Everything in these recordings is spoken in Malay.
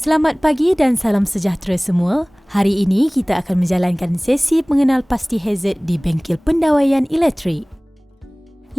Selamat pagi dan salam sejahtera semua. Hari ini kita akan menjalankan sesi mengenal pasti hazard di bengkel pendawaian elektrik.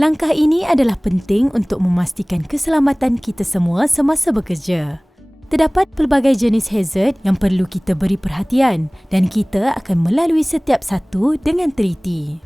Langkah ini adalah penting untuk memastikan keselamatan kita semua semasa bekerja. Terdapat pelbagai jenis hazard yang perlu kita beri perhatian dan kita akan melalui setiap satu dengan teliti.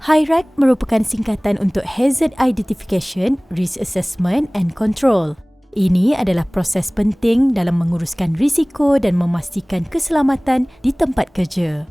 HIRAC merupakan singkatan untuk Hazard Identification, Risk Assessment and Control. Ini adalah proses penting dalam menguruskan risiko dan memastikan keselamatan di tempat kerja.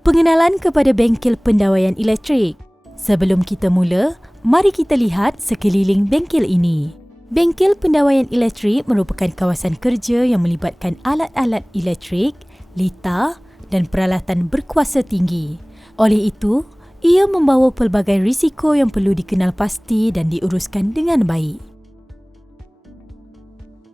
Pengenalan kepada bengkel pendawaian elektrik. Sebelum kita mula, mari kita lihat sekeliling bengkel ini. Bengkel pendawaian elektrik merupakan kawasan kerja yang melibatkan alat-alat elektrik, litar dan peralatan berkuasa tinggi. Oleh itu, ia membawa pelbagai risiko yang perlu dikenal pasti dan diuruskan dengan baik.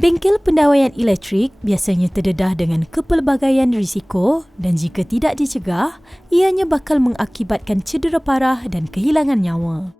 Bengkel pendawaian elektrik biasanya terdedah dengan kepelbagaian risiko dan jika tidak dicegah, ianya bakal mengakibatkan cedera parah dan kehilangan nyawa.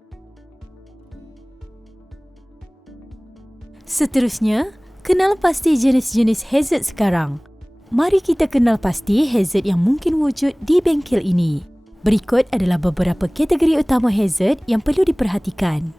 Seterusnya, kenal pasti jenis-jenis hazard sekarang – Mari kita kenal pasti hazard yang mungkin wujud di bengkel ini. Berikut adalah beberapa kategori utama hazard yang perlu diperhatikan.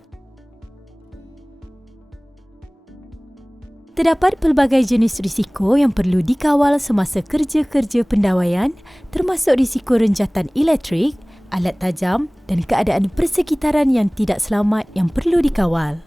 Terdapat pelbagai jenis risiko yang perlu dikawal semasa kerja-kerja pendawaian termasuk risiko renjatan elektrik, alat tajam dan keadaan persekitaran yang tidak selamat yang perlu dikawal.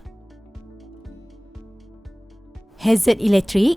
Hazard elektrik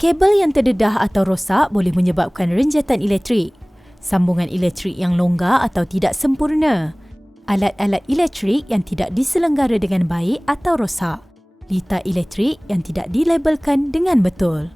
Kabel yang terdedah atau rosak boleh menyebabkan renjatan elektrik. Sambungan elektrik yang longgar atau tidak sempurna. Alat-alat elektrik yang tidak diselenggara dengan baik atau rosak. Litar elektrik yang tidak dilabelkan dengan betul.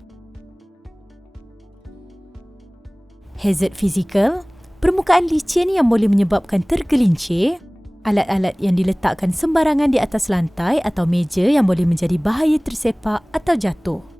Hazard fizikal, permukaan licin yang boleh menyebabkan tergelincir, alat-alat yang diletakkan sembarangan di atas lantai atau meja yang boleh menjadi bahaya tersepak atau jatuh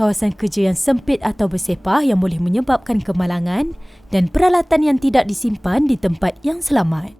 kawasan kerja yang sempit atau bersepah yang boleh menyebabkan kemalangan dan peralatan yang tidak disimpan di tempat yang selamat.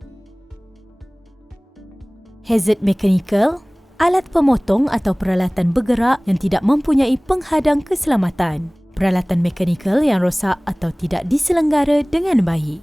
Hazard mechanical, alat pemotong atau peralatan bergerak yang tidak mempunyai penghadang keselamatan. Peralatan mechanical yang rosak atau tidak diselenggara dengan baik.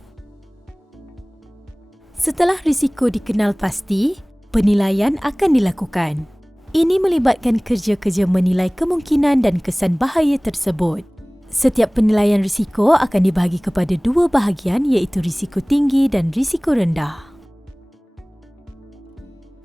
Setelah risiko dikenal pasti, penilaian akan dilakukan. Ini melibatkan kerja-kerja menilai kemungkinan dan kesan bahaya tersebut. Setiap penilaian risiko akan dibahagi kepada dua bahagian iaitu risiko tinggi dan risiko rendah.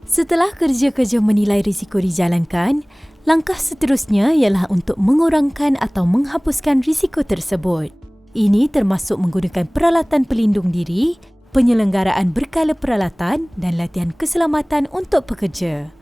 Setelah kerja-kerja menilai risiko dijalankan, langkah seterusnya ialah untuk mengurangkan atau menghapuskan risiko tersebut. Ini termasuk menggunakan peralatan pelindung diri, penyelenggaraan berkala peralatan dan latihan keselamatan untuk pekerja.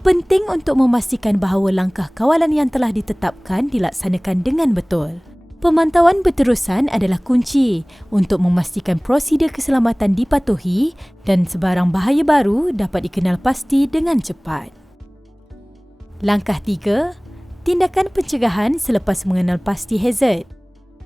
Penting untuk memastikan bahawa langkah kawalan yang telah ditetapkan dilaksanakan dengan betul. Pemantauan berterusan adalah kunci untuk memastikan prosedur keselamatan dipatuhi dan sebarang bahaya baru dapat dikenal pasti dengan cepat. Langkah tiga, tindakan pencegahan selepas mengenal pasti hazard.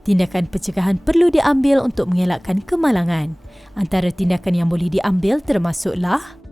Tindakan pencegahan perlu diambil untuk mengelakkan kemalangan. Antara tindakan yang boleh diambil termasuklah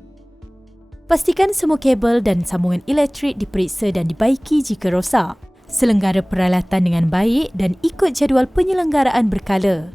Pastikan semua kabel dan sambungan elektrik diperiksa dan dibaiki jika rosak. Selenggara peralatan dengan baik dan ikut jadual penyelenggaraan berkala.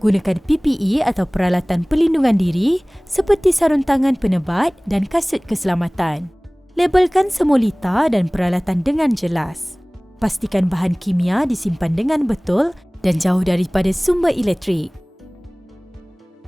Gunakan PPE atau peralatan perlindungan diri seperti sarung tangan penebat dan kasut keselamatan. Labelkan semua litar dan peralatan dengan jelas. Pastikan bahan kimia disimpan dengan betul dan jauh daripada sumber elektrik.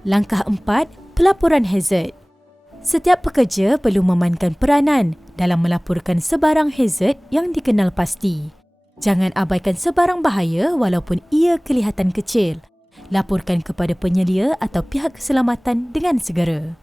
Langkah 4, pelaporan hazard. Setiap pekerja perlu memainkan peranan dalam melaporkan sebarang hazard yang dikenal pasti. Jangan abaikan sebarang bahaya walaupun ia kelihatan kecil. Laporkan kepada penyelia atau pihak keselamatan dengan segera.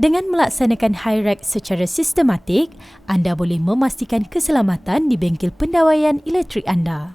Dengan melaksanakan high secara sistematik, anda boleh memastikan keselamatan di bengkel pendawaian elektrik anda.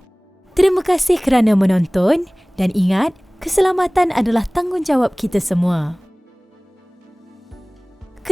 Terima kasih kerana menonton dan ingat, keselamatan adalah tanggungjawab kita semua.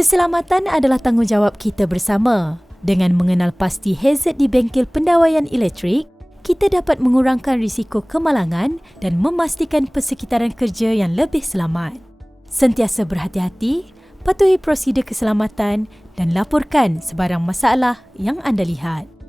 Keselamatan adalah tanggungjawab kita bersama. Dengan mengenal pasti hazard di bengkel pendawaian elektrik, kita dapat mengurangkan risiko kemalangan dan memastikan persekitaran kerja yang lebih selamat. Sentiasa berhati-hati, patuhi prosedur keselamatan dan laporkan sebarang masalah yang anda lihat.